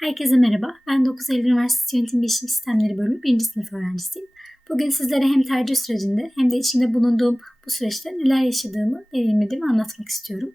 Herkese merhaba. Ben 9 Eylül Üniversitesi Yönetim Bilişim Sistemleri Bölümü 1. sınıf öğrencisiyim. Bugün sizlere hem tercih sürecinde hem de içinde bulunduğum bu süreçte neler yaşadığımı, deneyimlediğimi anlatmak istiyorum.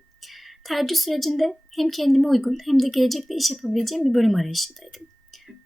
Tercih sürecinde hem kendime uygun hem de gelecekte iş yapabileceğim bir bölüm arayışındaydım.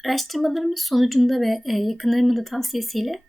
Araştırmalarımın sonucunda ve e, yakınlarımın da tavsiyesiyle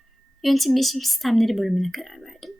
Yönetim Bilişim Sistemleri bölümüne karar verdim.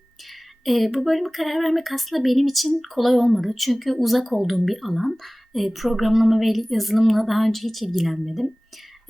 E, bu bölümü karar vermek aslında benim için kolay olmadı. Çünkü uzak olduğum bir alan e, programlama ve yazılımla daha önce hiç ilgilenmedim.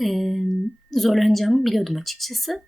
E, zorlanacağımı biliyordum açıkçası.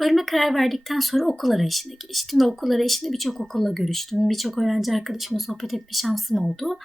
Bölüme karar verdikten sonra okul arayışına giriştim ve okul arayışında birçok okulla görüştüm. Birçok öğrenci arkadaşımla sohbet etme şansım oldu.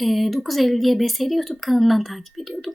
E, 9 Eylül diye BS'de YouTube kanalından takip ediyordum.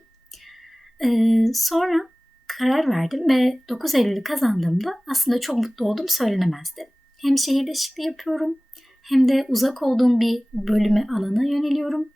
E, sonra karar verdim ve 9 Eylül'ü kazandığımda aslında çok mutlu oldum söylenemezdi. Hem şehir değişikliği yapıyorum hem de uzak olduğum bir bölüme alana yöneliyorum.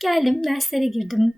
Geldim, derslere girdim,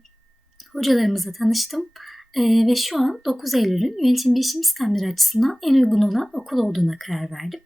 hocalarımızla tanıştım ee, ve şu an 9 Eylül'ün yönetim bilişim sistemleri açısından en uygun olan okul olduğuna karar verdim.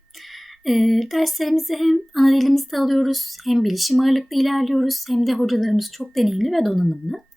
Ee, derslerimizi hem ana dilimizde alıyoruz, hem bilişim ağırlıklı ilerliyoruz, hem de hocalarımız çok deneyimli ve donanımlı.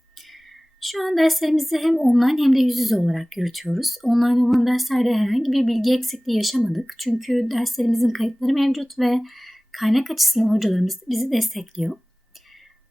Şu an derslerimizi hem online hem de yüz yüze olarak yürütüyoruz. Online olan derslerde herhangi bir bilgi eksikliği yaşamadık. Çünkü derslerimizin kayıtları mevcut ve kaynak açısından hocalarımız bizi destekliyor.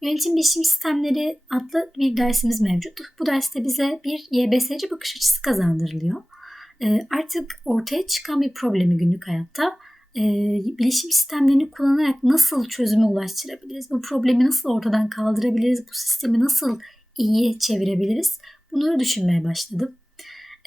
Yönetim bilişim sistemleri adlı bir dersimiz mevcut. Bu derste bize bir YBS'ci bakış açısı kazandırılıyor. Ee, artık ortaya çıkan bir problemi günlük hayatta e, bilişim sistemlerini kullanarak nasıl çözüme ulaştırabiliriz? Bu problemi nasıl ortadan kaldırabiliriz? Bu sistemi nasıl iyiye çevirebiliriz? Bunları düşünmeye başladım.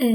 Ee,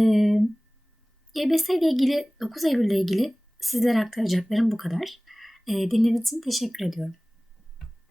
YBS ile ilgili 9 Eylül ile ilgili sizlere aktaracaklarım bu kadar. Dinlediğiniz için teşekkür ediyorum.